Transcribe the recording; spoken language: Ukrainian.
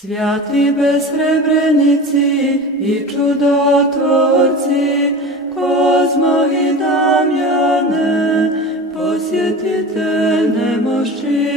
Святі безсребрениці і чудотворці, Козмо і Дам'яне, посвятите немощі